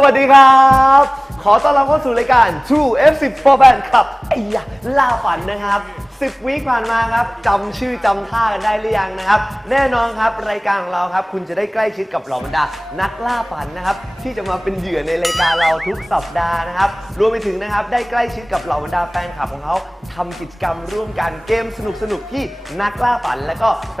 วสวัสดีครับ ขอต้อนรับเข้าสู่รายการ True F10 for Band ครับไอ้ยะล่าฝันนะครับ 10 วีคผ่านมาครับจำชื่อจำท่ากันได้หรือยังนะครับ แน่นอนครับรายการของเราครับ คุณจะได้ใกล้ชิดกับเหล่าบรรดานักล่าฝันนะครับ ที่จะมาเป็นเหยื่อในรายการเราทุกสัปดาห์นะครับ รวมไปถึงนะครับ ได้ใกล้ชิดกับเหล่าบรรดาแฟนคลับของเขาทำกิจกรรมร่วมกันเกมสนุกๆที่นักล่าฝัน และก็แฟ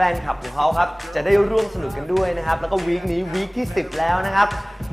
นคลับของเขาครับจะได้ร่วมสนุกกันด้วยนะครับ แล้วก็วีคนี้วีคที่ 10 แล้วนะครับ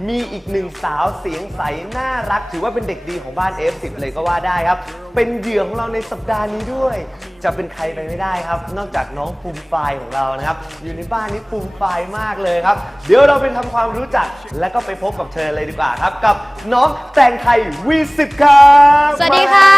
มีอีกหนึ่งสาวเสียงใสน่ารัก ถือว่าเป็นเด็กดีของบ้าน F10 เลยก็ว่าได้ครับ เป็นเหยื่อของเราในสัปดาห์นี้ด้วยจะเป็นใครไปไม่ได้ครับ นอกจากน้องภูมิไฟล์ของเรานะครับ อยู่ในบ้านนี้ภูมิไฟล์มากเลยครับ เดี๋ยวเราไปทำความรู้จัก และก็ไปพบกับเธอเลยดีกว่าครับ กับน้องแตงไทย V10 ครับ สวัสดีค่ะ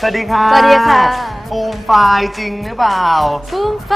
สวัสดีค่ะ สวัสดีค่ะภูมิไฟล์จริงหรือเปล่าฟูมไฟ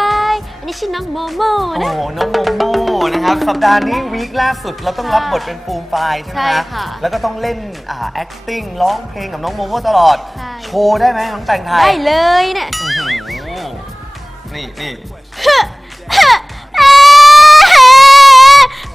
อันนี้ชื่อน้องโมโมโอ้นะโหน้องโมโม นะครับ สัปดาห์นี้วีคล่าสุดเราต้องรับบทเป็นปูมไฟล์ใช่ไหมใช่ฮะค่ะ แล้วก็ต้องเล่นอ่า acting ร้องเพลงกับน้องโมโมตลอด ใช่ โชว์ได้ไหมน้องแต่งไทยได้เลยเนี่ย อื้อหือนี่นี่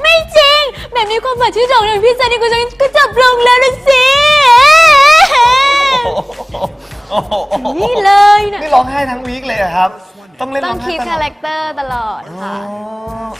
ไม่จริง แบบนี้ความฝันชื่อโด่งดังพี่ซันนี่กูจะก็จบลงแล้วนะสิ โอ้โหโอ้โหนี่เลยนะนี่ร้องไห้ทั้งวีคเลยเหรอครับ ต้องเล่นต้ร้อองงไห้คีปตลคาอแรดคเตอร์ตลอดอ๋อค่ะ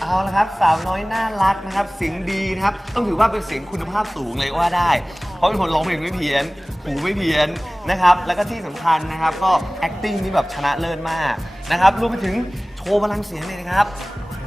เอาละครับ สาวน้อยน่ารักนะครับเสียงดีนะครับ ต้องถือว่าเป็นเสียงคุณภาพสูงเลยก็ว่าได้ เพราะเป็นคนร้องเพลงไม่เพี้ยนหูไม่เพี้ยนนะครับ แล้วก็ที่สำคัญนะครับ ก็ acting นี่แบบชนะเลิศมากนะครับรวมไปถึงโชว์พลังเสียงเลยนะครับ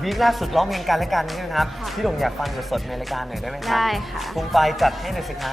วีคล่าสุดร้องเพลงกันและกันใช่ไหมครับค่ะพี่หลงอยากฟังสดๆในรายการหน่อยได้ไหมครัได้ค่ะภูมิไฟจัดให้หน่อยสิคะ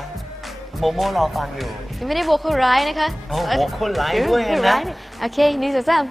โมโมรอฟังอยู่ ยังไม่ได้โวคอลไรส์นะคะโอ้ vocal line ด้วยนะ vocal line โอเคหนึ่งสองสาม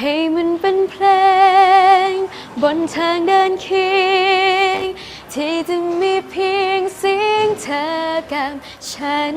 ให้มันเป็นเพลง บนทางเดินเคียง ที่จะมีเพียงเสียงเธอกับฉัน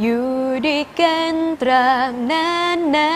อยู่ด้วยกันตราบนานนา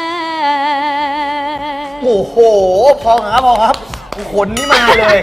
นโอ้โห พอครับพอครับขนนี่มาเลย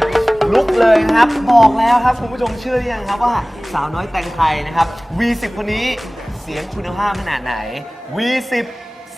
ลุกเลยนะครับ บอกแล้วครับ คุณผู้ชมเชื่อหรือยังครับว่าสาวน้อยแต่งไทยนะครับ V10 คนนี้เสียงคุณภาพขนาดไหน V10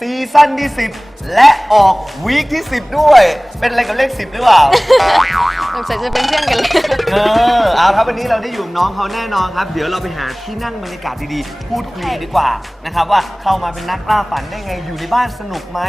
ซีซั่นที่ 10 และออกวีคที่ 10 ด้วย เป็นอะไรกับเลข 10 หรือเปล่า สงสัยจะเป็นเพื่อนกันเลย เออเอาครับวันนี้เราได้อยู่กับน้องเขาแน่นอนครับ เดี๋ยวเราไปหาที่นั่งบรรยากาศดีๆ พูดคุยกันดีกว่านะครับว่าเข้ามาเป็นนักล่าฝันได้ไงอยู่ในบ้านสนุกไหม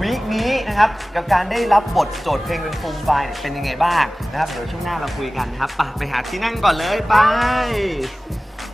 วีคนี้นะครับกับการได้รับบทโจทย์เพลงเป็นฟูมไฟล์เนี่ยเป็นยังไงบ้างนะครับเดี๋ยวช่วงหน้าเราคุยกันนะครับไปไปหาที่นั่งก่อนเลยไป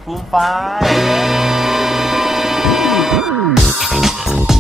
ฟูมไฟล์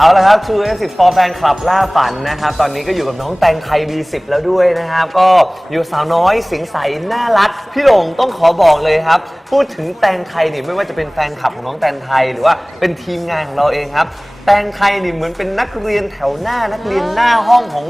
เอาละครับ True S10 for Fan Club ล่าฝันนะครับ ตอนนี้ก็อยู่กับน้องแตงไทย B10 แล้วด้วยนะครับ ก็อยู่สาวน้อยสียงใสน่ารัก พี่หลงต้องขอบอกเลยครับ พูดถึงแตงไทยนี่ไม่ว่าจะเป็นแฟนคลับของน้องแตงไทยหรือว่าเป็นทีมงานของเราเองครับ แตงไทยนี่เหมือนเป็นนักเรียนแถวหน้านักเรียนหน้าห้องของ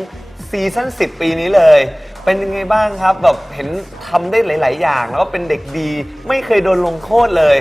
ซีซั่น10 ปีนี้เลย เป็นยังไงบ้างครับแบบเห็นทำได้หลาย ๆ อย่าง แล้วก็เป็นเด็กดี ไม่เคยโดนลงโทษเลย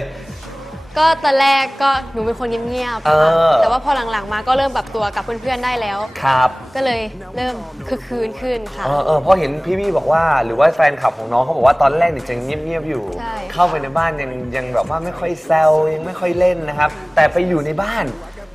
ก็ตอนแรกก็หนูเป็นคนเงียบๆเอค่ะอ แต่ว่าพอหลังๆมาก็เริ่มปรับตัวกับเพื่อนๆได้แล้ว ครับก็เลยเริ่มคือคืนขึ้นค่ะ เออเออเพราะเห็นพี่พี่บอกว่า หรือว่าแฟนคลับของน้องเขาบอกว่าตอนแรกเนี่ยจะเงียบๆอยู่ ใช่ เข้าไปในบ้านยังยังแบบว่าไม่ค่อยแซวยังไม่ค่อยเล่นนะครับ แต่ไปอยู่ในบ้าน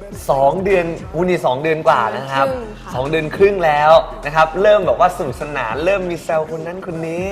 2 เดือนอูนี่สองเดือนกว่านะครับครึ่งค่ะ สองเดือนครึ่งแล้วนะครับ เริ่มแบบว่าสนุกสนาน เริ่มมีแซวคนนั้นคนนี้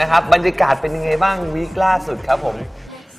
นะครับบรรยากาศเป็นยังไงบ้างวีคล่าสุดครับผม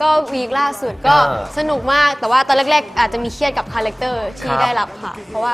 ก็วีคล่าสุดก็อ่าสนุกมากแต่ว่าตอนแรกๆ อาจจะมีเครียดกับคาแรคเตอร์คที่รับได้รับค่ะ เพราะว่า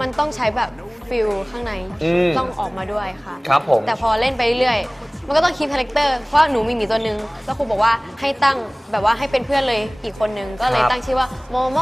มันต้องใช้แบบฟิลข้างในอืมต้องออกมาด้วยค่ะ ครับผม แต่พอเล่นไปเรื่อยๆ มันก็ต้องคีปคาแรคเตอร์เพราะหนูมีหมีตัวหนึงแล้วครูบอกว่าให้ตั้งแบบว่าให้เป็นเพื่อนเลยอีกคนนึงก็เลยครับตั้งชื่อว่าโมโม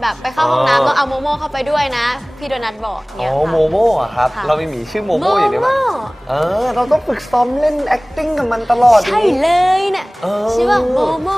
แบบไปเข้าห้องอ๋อ น้ำต้องเอาโมโมเข้าไปด้วยนะ พี่โดนัทบอกอ๋เนี่ยอค่ะ โมโม่อะครับ ค่ะเราไม่มีชื่อโมโม่อยู่ในบ้านโมเออ เราต้องฝึกซ้อมเล่น acting กับมันตลอด ใช่อย่างนี้เลยเนี่ยเออ ชื่อว่าโมโม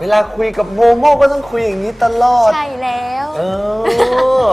เวลาคุยกับโมโม่ก็ต้องคุยอย่างนี้ตลอด ใช่แล้ว เออ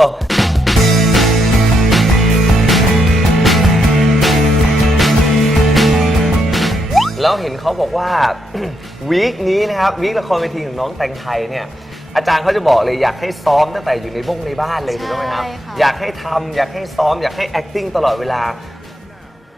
เห็นเขาบอกว่า วีคนี้นะครับวีคละครเวทีของน้องแตงไทยเนี่ยอาจารย์เขาจะบอกเลยอยากให้ซ้อมตั้งแต่อยู่ในบ้งในบ้านเลยถูกต้องไหมครับ ใช่ค่ะ อยากให้ทำอยากให้ซ้อมอยากให้ acting ตลอดเวลา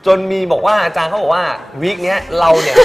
จนมีบอกว่าอาจารย์เขาบอกว่าวีคเนี้ยเราเนี่ย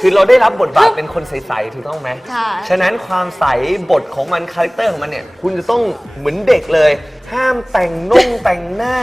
คือเราได้รับบทบาทเป็นคนใสๆถูกต้องไหมค่ะ ฉะนั้นความใสบทของมันคาแรคเตอร์ของมันเนี่ยคุณจะต้องเหมือนเด็กเลย ห้ามแต่งนุ่งแต่งหน้า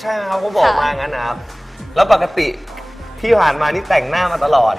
ใช่ไหมครับเขาบอกมางั้นนะครับ แล้วปกติ ที่ผ่านมานี่แต่งหน้ามาตลอด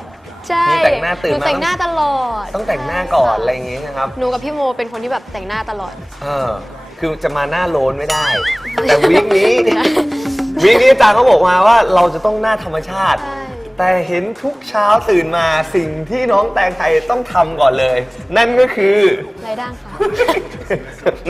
ใช่มีแต่งหน้าตื่นหนูมา แต่งหน้าตลอดต้องแต่งหน้าก่อนอะไรอย่างงี้นะครับ หนูกับพี่โมเป็นคนที่แบบแต่งหน้าตลอด เออคือจะมาหน้าโลนไม่ได้ แต่วีคนี้ วีคนี้อาจารย์เขาบอกมาว่าเราจะต้องหน้าธรรมชาติ ใช่ แต่เห็นทุกเช้าตื่นมาสิ่งที่น้องแตงไทยต้องทำก่อนเลย นั่นก็คือ ไรดั้งค่ะ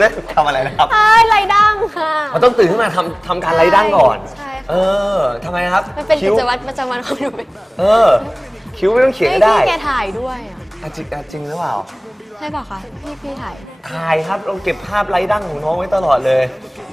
นั่นทำอะไรนะครับ ใช่ไรดั้งค่ะ เราต้องตื่นขึ้นมาทำทำการไล่ดั้งก่อน ใช่ค่ะ เออทำไมครับมันเป็นคิ้กิวจวัตรประจำวันของหนูเออ คิ้วไม่ต้องเขียนให้ก็ได้พี่แกถ่ายด้วยอะอะจริงอะจริงหรือเปล่าใช่เปล่าคะพี่พี่ถ่าย ถ่ายครับเราเก็บภาพไล่ดั้งของน้องไว้ตลอดเลย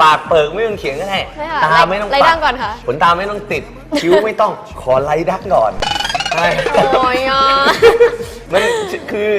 ปากเปิกไม่ต้องเขียนก็ได้ไม่ค่ะตาไม่ต้องไล่ปัดั้งก่อนค่ะ ขนตาไม่ต้องติด คิ้วไม่ต้องขอไล่ดั้งก่อนใช่ โอ้ยอะมันคือ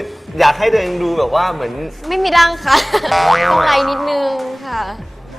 อยากให้ตัวเองดูแบบว่าเหมือน ไม่มีดั้งค่ะต้องไรนิดนึงค่ะ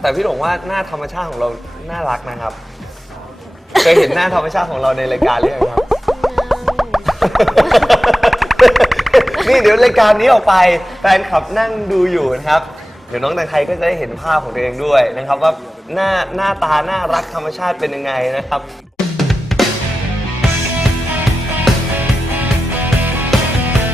แต่พี่หลงว่าหน้าธรรมชาติของเราน่ารักนะครับ เคยเห็นหน้าธรรมชาติของเราในรายการหรือยังครับ นี่เดี๋ยวรายการนี้ออกไปแฟนคลับนั่งดูอยู่นะครับ เดี๋ยวน้องแตงไทยก็จะได้เห็นภาพของตัวเองด้วยนะครับ ว่าหน้าหน้าตาน่ารักธรรมชาติเป็นยังไงนะครับ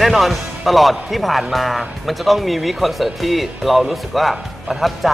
แน่นอนตลอดที่ผ่านมา มันจะต้องมีวีคคอนเสิร์ตที่เรารู้สึกว่าประทับใจ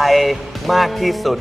มากที่สุด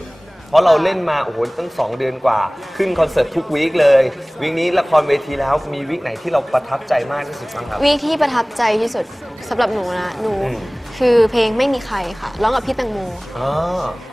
ราะเราเล่นมาโอ้โหตั้ง 2 เดือนกว่า ขึ้นคอนเสิร์ตทุกวีคเลยวีคนี้ละครเวทีแล้วมีวีคไหนที่เราประทับใจมากที่สุดบ้างครับ วีคที่ประทับใจที่สุดสำหรับหนูนะหนู อืม คือเพลงไม่มีใครค่ะร้องกับพี่แตังโม อ๋อ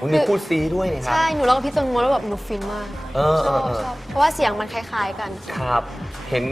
วันนี้พูดซีด้วยนี่ครับ ใช่หนูร้องกับพี่แตังโมแล้วแบบหนูฟินมากเออชอบเออเออ ชอบเพราะว่าเสียงมันคล้าย ๆ กัน ครับ เห็น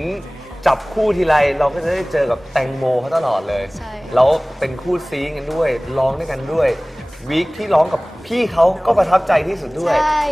จับคู่ทีไรเราก็จะได้เจอกับแตงโมเขาตลอดเลย ใช่ แล้วเป็นคู่ซีกันด้วย ร้องด้วยกันด้วย วีคที่ร้องกับพี่เขาก็ประทับใจที่สุดด้วย ใช่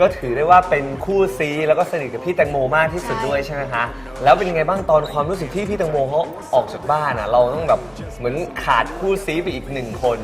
ก็ถือได้ว่าเป็นคู่ซีแล้วก็สนิทกับพี่แตงโมมากที่สุดใช่ด้วยใช่ไหมคะแล้วเป็นยังไงบ้างตอนความรู้สึกที่พี่แตงโมเขาออกจากบ้านอะ เราต้องแบบเหมือนขาดคู่ซีไปอีกหนึ่งคน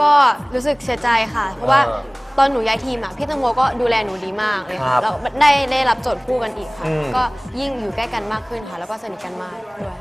ก็รู้สึกเสียใจค่ะ เพราะว่าเออตอนหนูย้ายทีมอะพี่แตังโมก็ดูแลหนูดีมากเลยครัค่ะบแล้วได้ได้รับโจทย์คู่กันอีกค่ะ อืม ก็ยิ่งอยู่ใกล้กันมากขึ้นค่ะ แล้วก็สนิทกันมากด้วย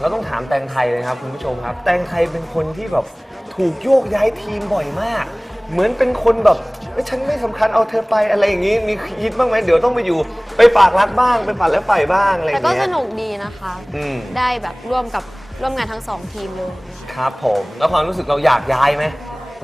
เราต้องถามแตงไทยเลยครับคุณผู้ชมครับ แตงไทยเป็นคนที่แบบ ถูกโยกย้ายทีมบ่อยมาก เหมือนเป็นคนแบบเอ้ยฉันไม่สำคัญเอาเธอไปอะไรอย่างนี้ มีคิดบ้างไหมเดี๋ยวต้องไปอยู่ ไปฝากรักบ้างไปฝากแล้วไปบ้างอะไรอแต่ย่างก็เงี้สย นุกดีนะคะ อืม ได้แบบร่วมกับร่วมงานทั้งสองทีมเลย ครับผมแล้วความรู้สึกเราอยากย้ายไหม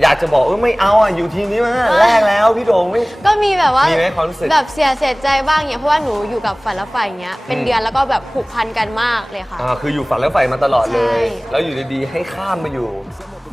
อยากจะบอกเออไม่เอาอะอยู่ทีมนี้มาตั้งแต่แรกแล้วพี่โดงไม่ ก็มีแบบว่ามีไหมความรู้สึก แบบเสียเสียใจบ้างเนี่ยเพราะว่าหนูอยู่กับฝันและฝ่ายอย่างเงี้ยเป็นอืมเดือนแล้วก็แบบผูกพันกันมากเลยค่ะ อ่าคืออยู่ฝันแล้วใฝ่มาตลอดเลย ใช่ แล้วอยู่ดีๆให้ข้ามมาอยู่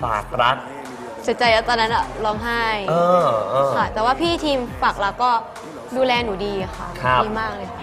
ฝากรัก เสียใจแล้วตอนนั้นอะร้องไห้เออเออ ค่ะ แต่ว่าพี่ทีมฝากรักก็ดูแลหนูดีค่ะครับ ดีมากเลยค่ะ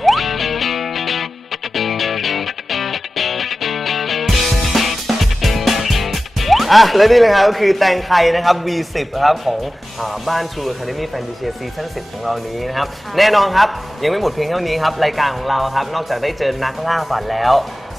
อะและนี่เลยครับก็คือแตงไทยนะครับ V10 นะครับของอาบ้าน True Academy Fantasy Season 10 ของเรานี้นะครับค่ะแน่นอนครับ ยังไม่หมดเพียงเท่านี้ครับ รายการของเราครับ นอกจากได้เจอนักล่าฝันแล้ว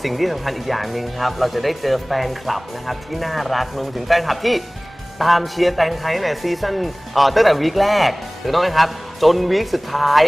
สิ่งที่สำคัญอีกอย่างหนึ่งครับ เราจะได้เจอแฟนคลับนะครับที่น่ารักรวมถึงแฟนคลับที่ตามเชียร์แตงไทยตั้งแต่ซีซั่นเอ่อตั้งแต่วีคแรกถูกต้องไหมครับ จนวีคสุดท้าย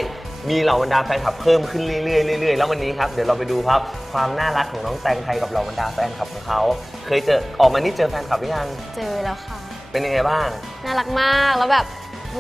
มีเหล่าบรรดาแฟนคลับเพิ่มขึ้นเรื่อยๆเรื่อยๆแล้ววันนี้ครับเดี๋ยวเราไปดูครับความน่ารักของน้องแตงไทยกับเหล่าบรรดาแฟนคลับของเขาเคยเจอออกมานี่เจอแฟนคลับหรือยังเจอแล้วค่ะ เป็นยังไงบ้าง น่ารักมากแล้วแบบ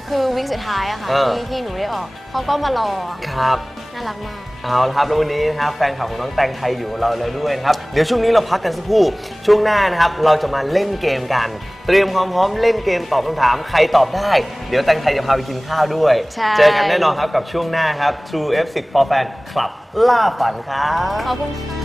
คือวิกสุดท้ายอะค่ะเออ ที่ที่หนูได้ออกเขาก็มารอ ครับ น่ารักมาก เอาละครับแล้ววันนี้นะครับแฟนคลับของน้องแตงไทยอยู่กับเราเลยด้วยนะครับเดี๋ยวช่วงนี้เราพักกันสักครู่ช่วงหน้านะครับเราจะมาเล่นเกมกัน เตรียมความพร้อมเล่นเกมตอบคำถามใครตอบได้ เดี๋ยวแตงไทยจะพาไปกินข้าวด้วย ใช่ เจอกันแน่นอนครับกับช่วงหน้าครับ True F10 for Fan คลับล่าฝันครับ ขอบคุณค่ะ